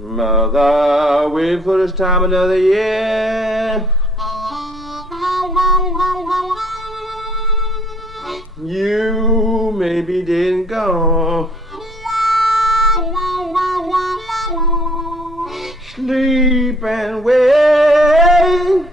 Mother, wait for this time another year. You maybe didn't go. Sleep and wait.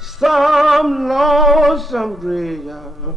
Some lonesome graveyard.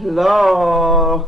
Lord,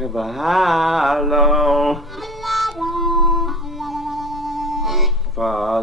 ever how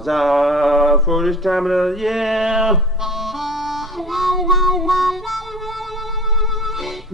Father, for this time of the year,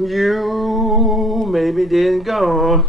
you maybe didn't go.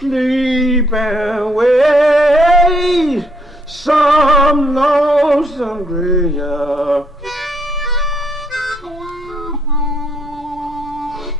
Sleep and wait, some lonesome graveyard.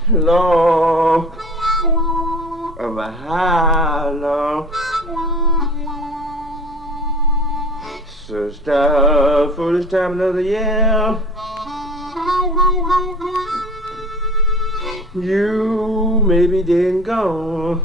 Lord, how long? Sister, for this time the year, you maybe didn't go.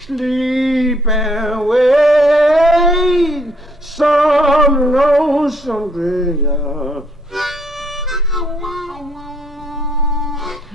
Sleep and wait, some lonesome graveyard.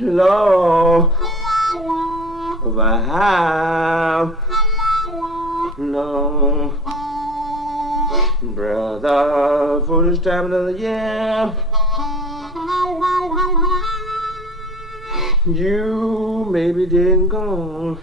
Lord, how long? Brother, for this time of the year, you maybe didn't go.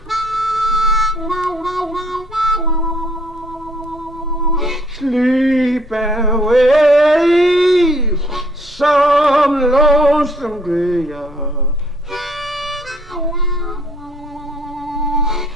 Sleep wait, some lonesome graveyard.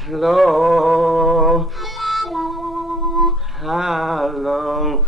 How long?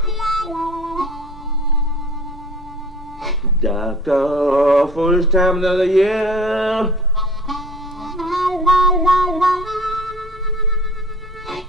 Doctor, this time of the year,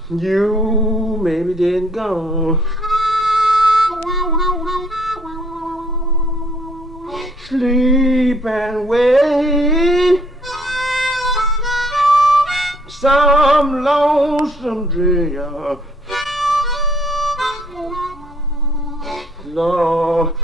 you maybe didn't go. Sleep and wait, some lonesome dream. Lord,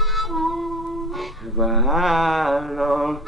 if I know.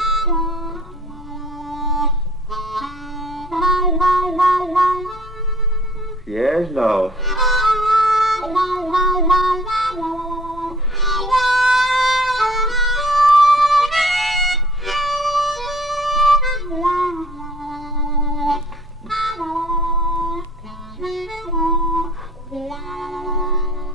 Yes, Lord.